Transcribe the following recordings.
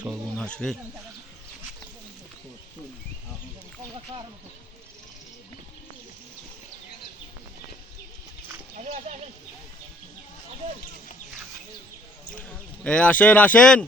সর্বনাশ রে এ, আসেন আসেন।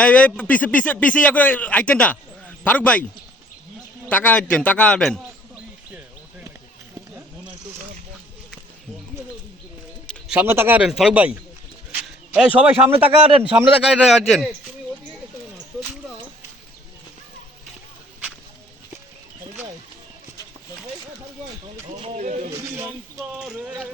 এই পিছে পিছে পিছে করে আইতেন না ফারুক ভাই, টাকা আইতেন টাকা দেন। সামনে টাকা দেন, ফারুক ভাই। এই সবাই সামনে টাকা দেন সামনে টাকা আইতেন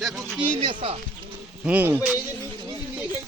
দেখো কি নেশা। হুম। এই যে নি- নি- নি- এই-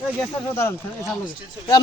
এই গ্যাসটা দাঁড়ান স্যার এই সামনে।